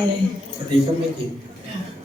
สวัสดีก็ไม่จริง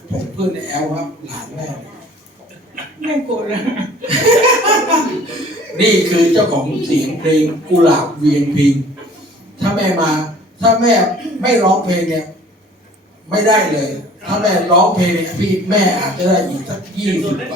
ผมเพื่อนในแอลครับหลานแม่ไม่โกรธนะนี่คือเจ้าของเสียงเพลงกุหลาบเวียงพิง ถ้าแม่มา ถ้าแม่ไม่ร้องเพลงเนี่ย ไม่ได้เลย ถ้าแม่ร้องเพลงเนี่ยพี่แม่อาจจะได้อีกสักยี่สิบใบ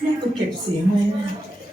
แม่ก็เก็บเสียงไว้นะ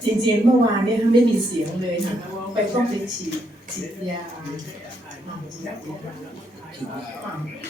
จริงๆเมื่อวานเนี่ยไม่มีเสียงเลยค่ะร้องไปต้องไปฉีดฉีดยา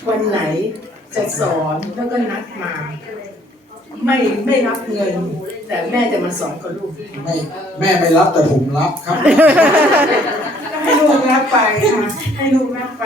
วันไหนจะสอนแล้วก็นัดมา ไม่ไม่รับเงิน แต่แม่จะมาสอนกับลูกไม่แม่ไม่รับแต่ผมรับครับก็ให้ลูกรับไปค่ะให้ลูกรับไป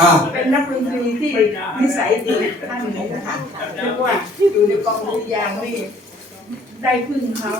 อะเป็นนักดนตรีที่นิสัยดีท่านหนึ่งนะคะเรียกว่าอยู่ในกองดุริยางค์นี่ได้พึ่งเขา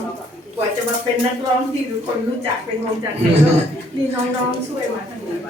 กว่าจะมาเป็นนักร้องที่ทุกคนรู้จักเป็นวงจันทร์เทโลนี่น้องๆช่วยมาทั้งนั้น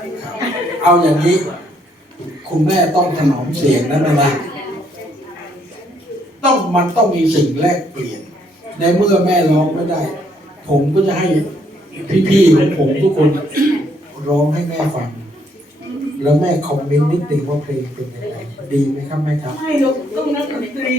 เอาอย่างนี้ คุณแม่ต้องถนอมเสียงนั้นนะนะต้องมันต้องมีสิ่งแลกเปลี่ยน ในเมื่อแม่ร้องไม่ได้ ผมก็จะให้พี่ๆของผมทุกคนร้องให้แม่ฟัง แล้วแม่คอมเมนต์นิดนึงว่าเพลงเป็นยังไงดีไหมครับแม่ครับไม่ลูกต้องนักดนตรี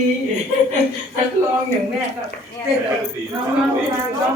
นักร้องอย่างแม่ก็ได้แต่น้องๆมาร้อง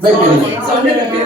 ไม่เป็นไรสอนได้แบบนี้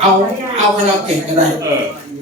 เอาเอาคาราโอเกะก็ได้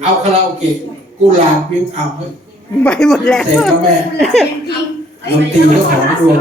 เอาคาราโอเกะกุหลาบวิวเอาเฮ้ยไปหมดแล้วเสร็จแล้วแม่ดนตรีก็หอมรวม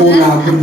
กุหลาบเป็น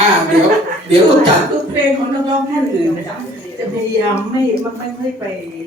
อ่าเดี๋ยว เดี๋ยวต้องจัดเพลงของนักร้องท่านอื่นนะคะ จะพยายามไม่ไม่ไม่ค่อยไป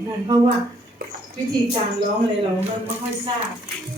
นั่นเพราะว่าวิธีการร้องอะไรเราไม่ไม่ค่อยทราบ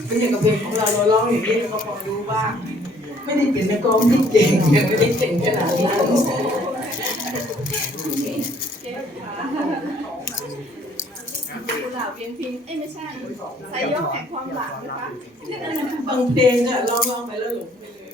เป็นอย่างกับเพลงของเราเราร้องอย่างนี้เราก็พอรู้บ้างไม่ได้เป็นนักร้องที่เก่งยังไม่ได้เก่งขนาดนั้นกุหลาบเวียงพิงเอ้ยไม่ใช่ใสายกแห่งความหลังนะคะบางเพลงอะร้องร้องไปแล้วหลงไปเลย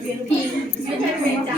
เวียงพิงไม่ใช่เพลงจา